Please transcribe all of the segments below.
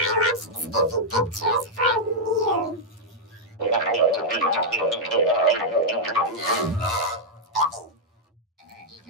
I.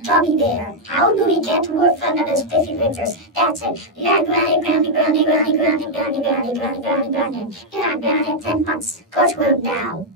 Bobby Bear, how do we get more fun out of Spiffy Winters? That's it. Yeah, granny, granny, granny, granny, granny, granny, granny, granny, granny, granny. Yeah, granny, ten bucks. Go to work now.